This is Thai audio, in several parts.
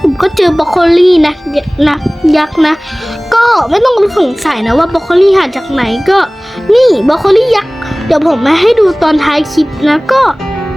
ผมก็เจอบรอกโคลี่นะนะยักษ์นะ ก็ไม่ต้องสงสัยนะว่าบรอกโคลี่หาจากไหนก็ นี่บรอกโคลี่ยักษ์เดี๋ยวผมมาให้ดูตอนท้ายคลิปนะก็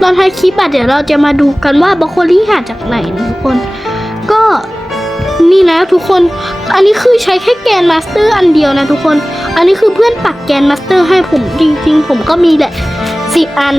ตอนท้ายคลิปอะเดี๋ยวเราจะมาดูกันว่าบรอกโคลี่หาจากไหนนะทุกคน ก็นี่นะทุกคน อันนี้คือใช้แค่แกนมาสเตอร์อันเดียวนะทุกคน อันนี้คือเพื่อนปักแกนมาสเตอร์ให้ผมจริง ๆ ผมก็มีแหละสิบอัน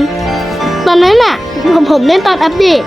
ตอนนั้นน่ะ ผมผมเล่นตอนอัปเดต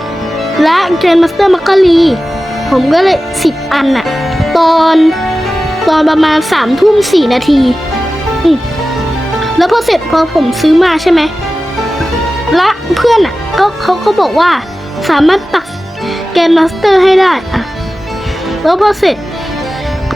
และแกนมาสเตอร์มักกะลี ผมก็เลยสิบอันน่ะตอนตอนประมาณสามทุ่มสี่นาที อืมแล้วพอเสร็จพอผมซื้อมาใช่ไหมและเพื่อนอะก็เขาก็บอกว่าสามารถปักแกนมาสเตอร์ให้ได้อะแล้วพอเสร็จ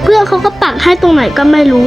เพื่อนเขาก็ปักให้ตรงไหนก็ไม่รู้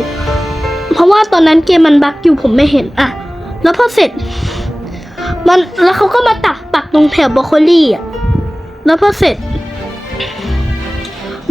เพราะว่าตอนนั้นเกมมันบั๊กอยู่ผมไม่เห็นอะแล้วพอเสร็จ มันแล้วเขาก็มาตักปักตรงแถวบรอกโคลี่อะแล้วพอเสร็จ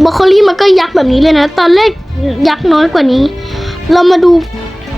บรอกโคลี่มันก็ยักษ์แบบนี้เลยนะ ตอนแรกยักษ์น้อยกว่านี้ เรามาดู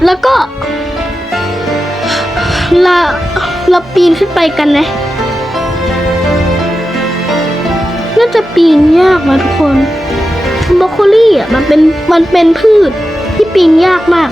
แล้วก็เราเราปีนขึ้นไปกันนะ น่าจะปีนยากนะทุกคนบรอกโคลี่อะมันเป็นมันเป็นพืชที่ปีนยากมาก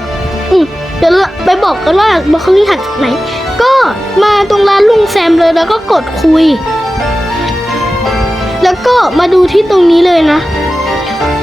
อืมเดี๋ยวไปบอกกันว่าบรอกโคลี่หัดจากไหน ก็มาตรงร้านลุงแซมเลยแล้วก็กดคุย แล้วก็มาดูที่ตรงนี้เลยนะ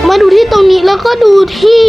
มาดูที่ตรงนี้แล้วก็ดูที่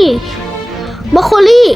บรอกโคลี่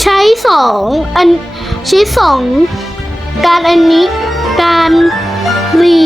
ใช้สองอันใช้สองการอันนี้การรี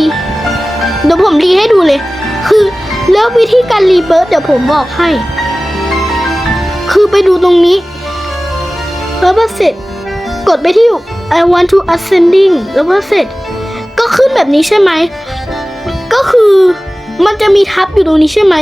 เดี๋ยวผมรีให้ดูเลย คือแล้ววิธีการรีเบิร์ตเดี๋ยวผมบอกให้ คือไปดูตรงนี้แล้วพอเสร็จกดไปที่ I want to ascending แล้วพอเสร็จก็ขึ้นแบบนี้ใช่ไหม ก็คือ มันจะมีทับอยู่ตรงนี้ใช่ไหม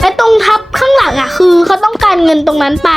ไอ้ตรงทับข้างหลังอะ คือเขาต้องการเงินตรงนั้นไป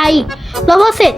แล้วพอเสร็จ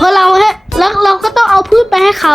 พอเราให้แล้วเราก็ต้องเอาพืชไปให้เขา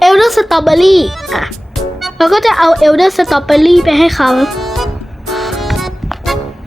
เอลเดอร์สตรอเบอรี่อะเราก็จะเอาเอลเดอร์สตรอเบอรี่ไปให้เขา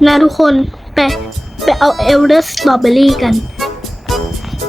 นะทุกคนไปไปเอาเอลเดอร์สตรอเบอรี่กัน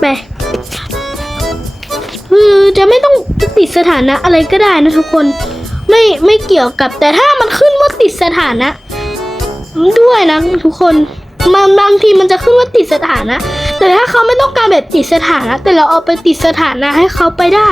ไปคือจะไม่ต้องติดสถานะอะไรก็ได้นะทุกคน ไม่ไม่เกี่ยวกับแต่ถ้ามันขึ้น ติดสถานะ ด้วยนะทุกคนมันบางทีมันจะขึ้นว่าติดสถานะ แต่ถ้าเขาไม่ต้องการแบบติดสถานะ แต่เราเอาไปติดสถานะให้เขาไปได้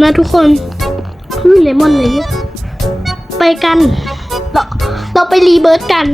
นะทุกคนอุ้ยเลมอนเลยไปกัน เราเราไปรีเบิร์ตกัน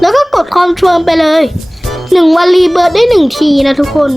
แล้วก็กดคอนเฟิร์มไปเลยหนึ่งวันรีเบิร์ตได้หนึ่งทีนะทุกคน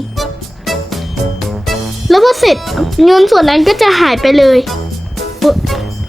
แล้วพอเสร็จเงินส่วนนั้นก็จะหายไปเลย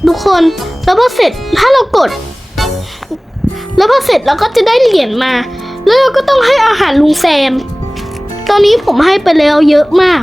ทุกคนแล้วพอเสร็จถ้าเรากด แล้วพอเสร็จเราก็จะได้เหรียญมา แล้วเราก็ต้องให้อาหารลุงแซม ตอนนี้ผมให้ไปแล้วเยอะมาก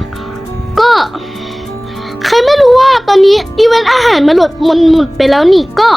ก็ใครไม่รู้ว่าตอนนี้อีเวนต์อาหารมาหลดมันหมดไปแล้วนี่ก็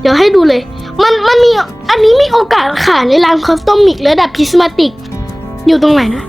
เดี๋ยวให้ดูเลย มันมันมีอันนี้มีโอกาสขายในร้านคอสตอมิกระดับพิสมาติก อยู่ตรงไหนนะ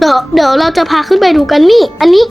เดี๋ยวเดี๋ยวเราจะพาขึ้นไปดูกันนี่ อันนี้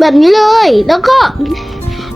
แบบนี้เลย แล้วก็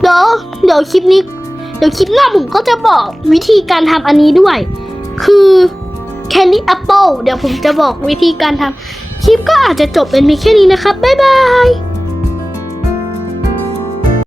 เดี๋ยวเดี๋ยวคลิปนี้ เดี๋ยวคลิปหน้าผมก็จะบอกวิธีการทำอันนี้ด้วย คือ Candy Apple เดี๋ยวผมจะบอกวิธีการทำคลิปก็อาจจะจบเป็นมีแค่นี้นะครับบ๊ายบาย